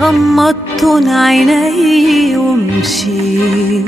غمضت عيني ومشيت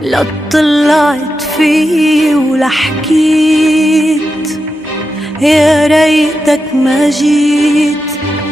لا طلعت فيه ولا حكيت. يا ريتك ما جيت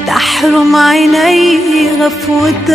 تحرم عيني غفوتك.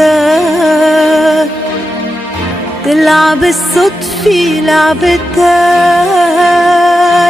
تلعب الصدفة لعبتها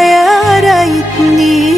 يا ريتني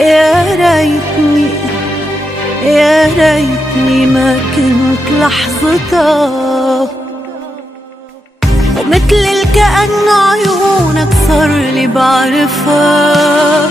يا ريتني يا ريتني ما كنت لحظتها. ومثل الكأن عيونك صار لي بعرفها.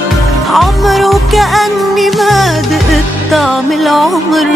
عمر وكأني ما دقت طعم العمر.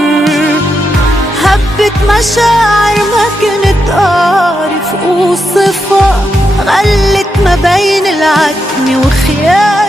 هبت مشاعر ما كنت أعرف أوصفها. غلت ما بين العتمة وخيال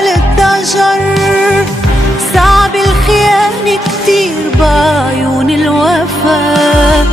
كتير بعيون الوفا.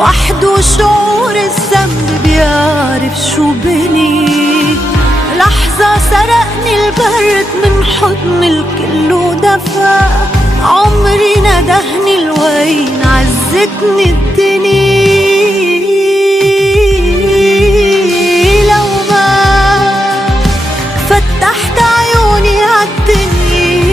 وحده شعور الذنب بيعرف شو بني. لحظة سرقني البرد من حضن الكل ودفى عمري ندهني الوين عزتني الدنيا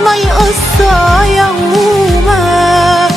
أجمل قصة يوما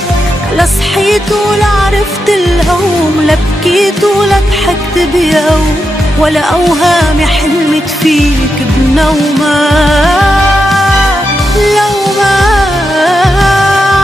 لا صحيت ولا عرفت الهوم لا بكيت ولا ضحكت بيوم. ولا أوهامي حلمت فيك بنوما لو ما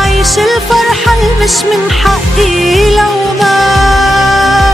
عيش الفرحة المش من حقي لو ما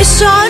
اشعر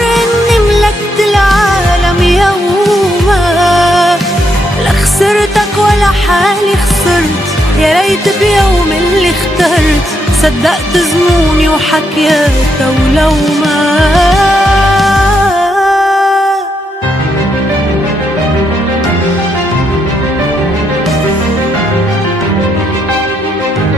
صدقت زموني وحكياتها ولو ما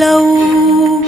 لو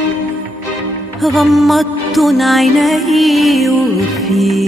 غمضت عيني وفيت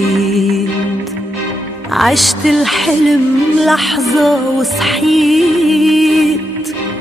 عشت الحلم لحظة وصحيت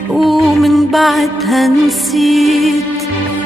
ومن بعدها نسيت.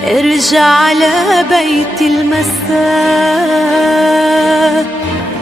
ارجع على بيت المساء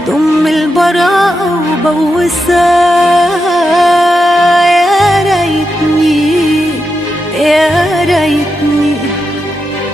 ضم البراءة وبوسها يا ريتني يا ريتني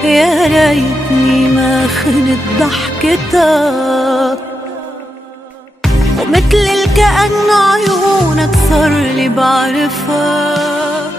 يا ريتني ما خنت ضحكتها ومثل الكأن عيونك صار لي بعرفها